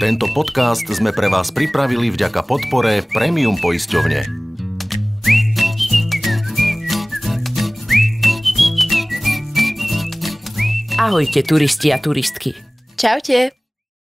Tento podcast sme pre vás pripravili vďaka podpore Premium poisťovne. Ahojte, turisti a turistky. Čaute.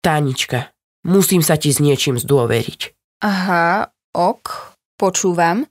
Tánička, musím sa ti s niečím zdôveriť. Aha, ok, počúvam.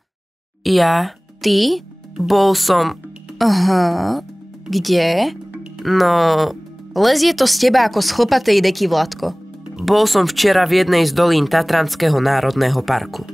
Ja Ty? bol som, Aha, kde? no, Lezie to z teba ako z chlpatej deky, Vladko. Bol som včera v jednej z dolín Tatranského národného parku.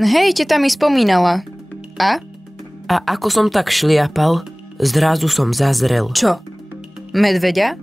Hej, teta mi spomínala. A? A ako som tak šliapal, zrazu som zazrel. Čo? Medveďa?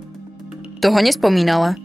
Toho nespomínala.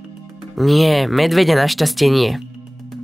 Nie, medveďa našťastie nie.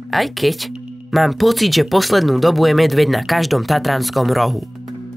Aj keď mám pocit, že poslednú dobu je medveď na každom tatranskom rohu.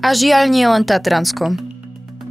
A žiaľ nie len Tatranskom.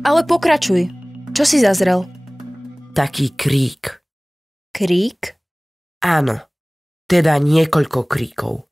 Ale pokračuj. Čo si zazrel? Taký krík. Krík? Áno, teda niekoľko kríkov.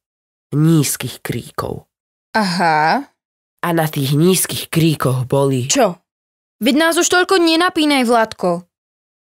Nízkych kríkov. Aha. A na tých nízkych kríkoch boli Čo? Veď nás už toľko nenapínaj, Vladko.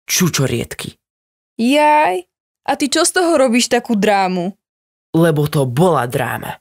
čučoriedky. Jaj. A ty čo z toho robíš takú drámu? Lebo to bola dráma.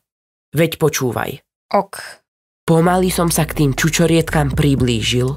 Veď počúvaj. Ok. Pomaly som sa k tým čučorietkám priblížil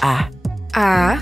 a... A?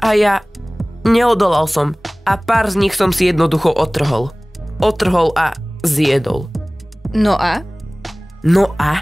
A ja... Neodolal som a pár z nich som si jednoducho otrhol. Otrhol a zjedol. No a? No a?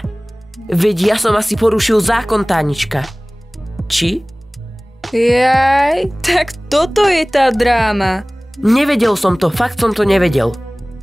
Veď ja som asi porušil zákon, Tánička. Či? Jaj, tak toto je tá dráma. Nevedel som to, fakt som to nevedel.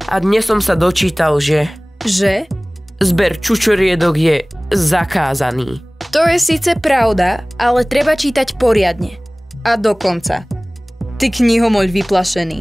A dnes som sa dočítal, že Že? zber čučoriedok je zakázaný. To je síce pravda, ale treba čítať poriadne. A dokonca. Ty knihomoľ vyplašený.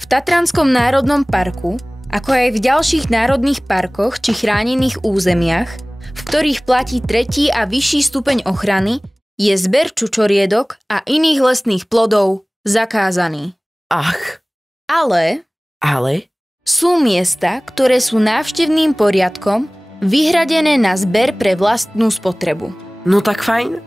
V Tatranskom národnom parku, ako aj v ďalších národných parkoch či chránených územiach, v ktorých platí tretí a vyšší stupeň ochrany, je zber čučoriedok a iných lesných plodov zakázaný. Ach, Ale ale sú miesta, ktoré sú návštevným poriadkom vyhradené na zber pre vlastnú spotrebu. no tak fajn.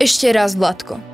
Ešte raz, Vladko.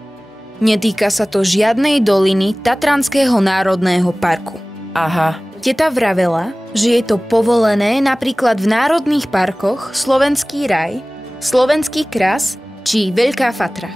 Netýka sa to žiadnej doliny Tatranského národného parku. Aha, Teta vravela, že je to povolené napríklad v národných parkoch Slovenský raj, Slovenský kras či Veľká Fatra.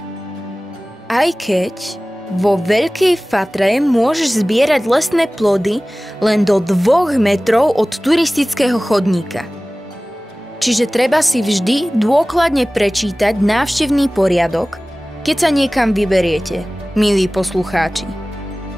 Aj keď vo Veľkej Fatre môžeš zbierať lesné plody len do 2 metrov od turistického chodníka. Čiže treba si vždy dôkladne prečítať návštevný poriadok, keď sa niekam vyberiete, milí poslucháči.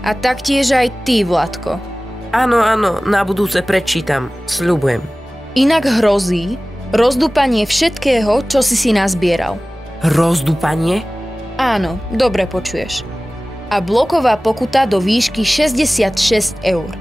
A taktiež aj ty, Vladko. áno, áno, na budúce prečítam, sľubujem. Inak hrozí rozdúpanie všetkého, čo si si nazbieral. Rozdúpanie? Áno, dobre počuješ. A bloková pokuta do výšky 66 eur.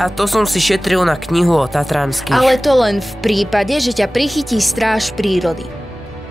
A to som si šetril na knihu o Tatranských. Ale to len v prípade, že ťa prichytí stráž prírody.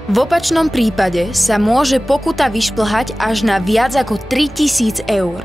V opačnom prípade sa môže pokuta vyšplhať až na viac ako 3000 eur.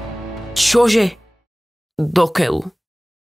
Čože? Do keľu.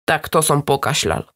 Tak to som pokašľal.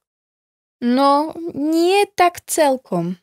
No, nie tak celkom.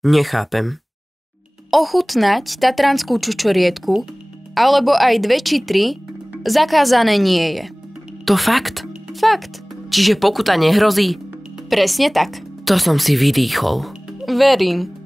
Nechápem. Ochutnať tatranskú čučoriedku, alebo aj dve či tri, zakázané nie je. To fakt? Fakt. Čiže pokuta nehrozí? Presne tak. To som si vydýchol. Verím.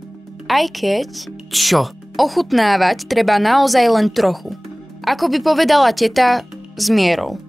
Aj keď Čo? ochutnávať treba naozaj len trochu. Ako by povedala teta, s mierou.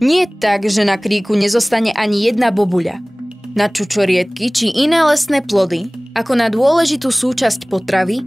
Nie tak, že na kríku nezostane ani jedna bobuľa. Na čučoriedky či iné lesné plody, ako na dôležitú súčasť potravy,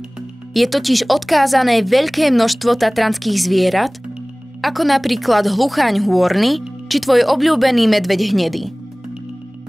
je totiž odkázané veľké množstvo tatranských zvierat, ako napríklad hlucháň hôrny či tvoj obľúbený medveď hnedý.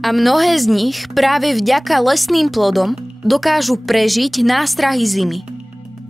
A mnohé z nich práve vďaka lesným plodom dokážu prežiť nástrahy zimy.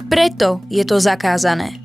Preto je to zakázané.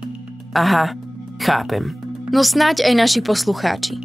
Aha, chápem. No snáď aj naši poslucháči.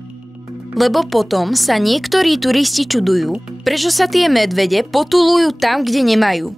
Lebo potom sa niektorí turisti čudujú, prečo sa tie medvede potulujú tam, kde nemajú.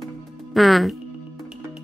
Hm.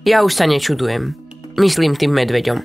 Ja už sa nečudujem. Myslím tým medveďom.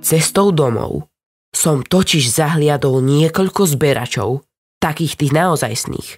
Cestou domov som totiž zahliadol niekoľko zberačov, takých tých naozajstných,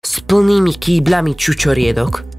s plnými kýblami čučoriedok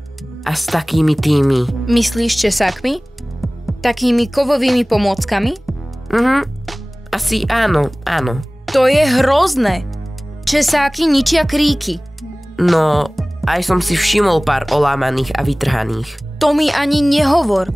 a s takými tými... Myslíš česákmi? Takými kovovými pomôckami? Mhm, asi áno, áno. To je hrozné. Česáky ničia kríky. No, aj som si všimol pár olámaných a vytrhaných. To mi ani nehovor.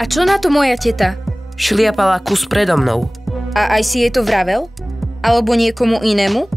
A čo na to moja teta? Šliapala kus predo mnou. A aj si jej to vravel? Alebo niekomu inému?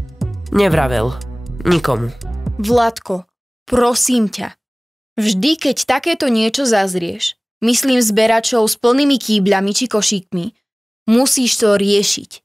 Nevravel. Nikomu. Vladko, prosím ťa. Vždy, keď takéto niečo zazrieš, myslím zberačov s plnými kýbľami či košíkmi, musíš to riešiť.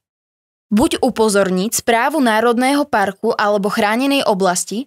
Buď upozorniť správu Národného parku alebo chránenej oblasti,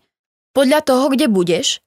podľa toho, kde budeš,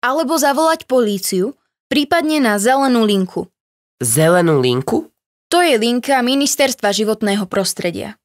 alebo zavolať políciu, prípadne na zelenú linku. Zelenú linku? To je linka Ministerstva životného prostredia.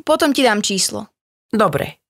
Potom ti dám číslo. Dobre.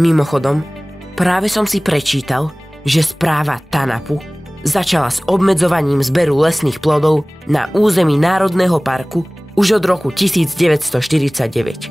Mimochodom, práve som si prečítal, že správa TANAPu začala s obmedzovaním zberu lesných plodov na území Národného parku už od roku 1949.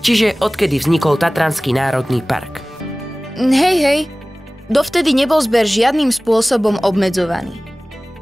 Čiže odkedy vznikol Tatranský národný park. Hej, hej, dovtedy nebol zber žiadnym spôsobom obmedzovaný.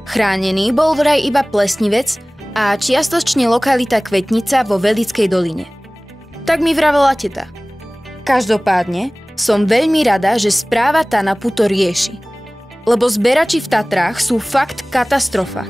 Chránený bol vraj iba plesnivec a čiastočne lokalita Kvetnica vo Velickej doline. Tak mi vravela teta. Každopádne, som veľmi rada, že správa Tanapu to rieši. Lebo zberači v Tatrách sú fakt katastrofa.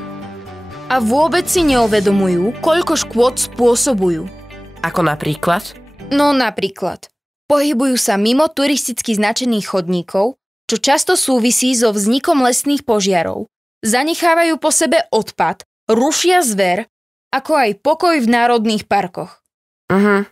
A vôbec si neuvedomujú, koľko škôd spôsobujú. Ako napríklad? No napríklad. Pohybujú sa mimo turisticky značených chodníkov, čo často súvisí so vznikom lesných požiarov. Zanechávajú po sebe odpad, rušia zver, ako aj pokoj v národných parkoch. Mhm,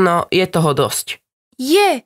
no je toho dosť. Je!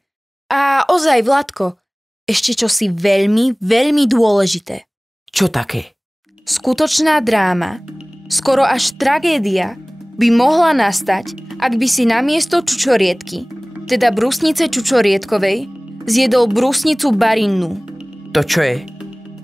A ozaj, Vladko, ešte čo si veľmi, veľmi dôležité. Čo také? Skutočná dráma, skoro až tragédia, by mohla nastať, ak by si namiesto čučoriedky, teda brusnice čučoriedkovej, zjedol brusnicu barinnú. To čo je?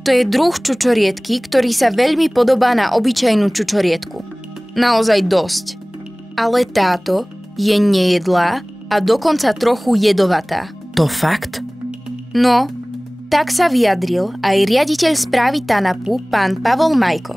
To je druh čučoriedky, ktorý sa veľmi podobá na obyčajnú čučoriedku. Naozaj dosť. Ale táto je nejedlá a dokonca trochu jedovatá. To fakt? No, tak sa vyjadril aj riaditeľ správy TANAPu, pán Pavol Majko.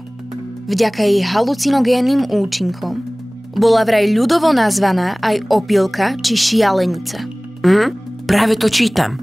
Vďaka jej halucinogénnym účinkom bola vraj ľudovo nazvaná aj opilka či šialenica. Hm, práve to čítam.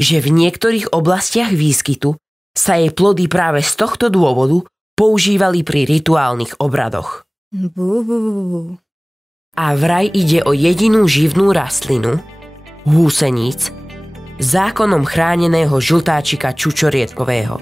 Že v niektorých oblastiach výskytu sa jej plody práve z tohto dôvodu používali pri rituálnych obradoch. Bú. A vraj ide o jedinú živnú rastlinu, húseníc, zákonom chráneného žltáčika čučoriedkového,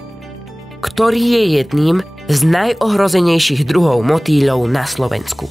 ktorý je jedným z najohrozenejších druhov motýľov na Slovensku.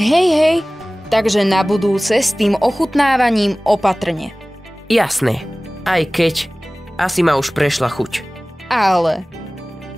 Hej, hej, takže na budúce s tým ochutnávaním opatrne. Jasné, aj keď asi ma už prešla chuť. Ale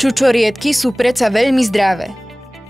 čučoriedky sú predsa veľmi zdravé.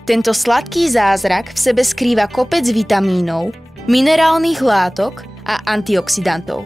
Tento sladký zázrak v sebe skrýva kopec vitamínov, minerálnych látok a antioxidantov.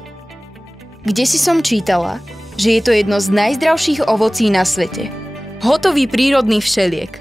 Kde si som čítala, že je to jedno z najzdravších ovocí na svete. Hotový prírodný všeliek.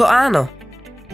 To áno.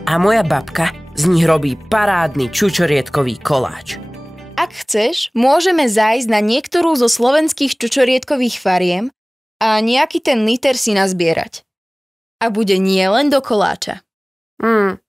A moja babka z nich robí parádny čučoriedkový koláč. Ak chceš, môžeme zájsť na niektorú zo slovenských čučoriedkových fariem a nejaký ten liter si nazbierať. A bude nie len do koláča. Hmm,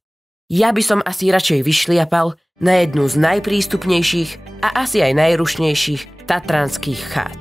ja by som asi radšej vyšliapal na jednu z najprístupnejších a asi aj najrušnejších tatranských chát.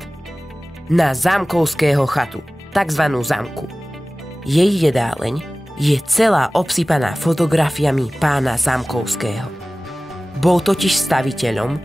Na Zamkovského chatu, takzvanú zamku. Jej jedáleň je celá obsypaná fotografiami pána Zamkovského. Bol totiž staviteľom,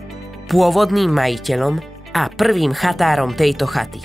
pôvodným majiteľom a prvým chatárom tejto chaty.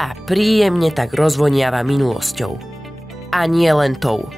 A príjemne tak rozvoniava minulosťou. A nie len tou,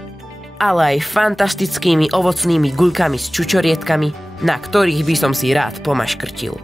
ale aj fantastickými ovocnými guľkami s čučorietkami, na ktorých by som si rád pomaškrtil.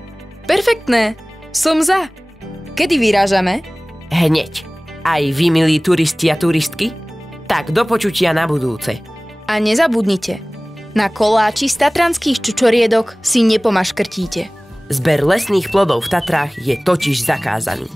Perfektné, som za. Kedy vyrážame? Hneď. Aj vy, milí turisti a turistky? Tak do počutia na budúce. A nezabudnite, na koláči z tatranských čučoriedok si nepomaškrtíte. Zber lesných plodov v Tatrách je totiž zakázaný.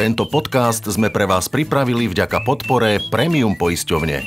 Tento podcast sme pre vás pripravili vďaka podpore Premium poisťovne.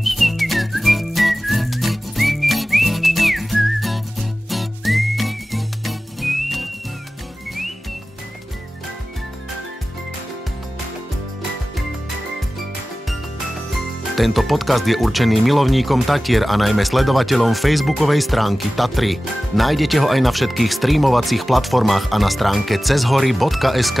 Tento podcast je určený milovníkom Tatier a najmä sledovateľom facebookovej stránky Tatry. Nájdete ho aj na všetkých streamovacích platformách a na stránke cezhory.sk.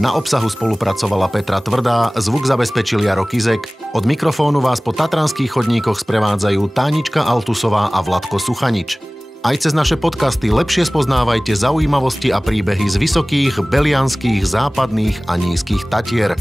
Na obsahu spolupracovala Petra Tvrdá, zvuk zabezpečil Jaro Kizek, od mikrofónu vás po tatranských chodníkoch sprevádzajú Tánička Altusová a Vladko Suchanič. Aj cez naše podcasty lepšie spoznávajte zaujímavosti a príbehy z vysokých, belianských, západných a nízkych Tatier.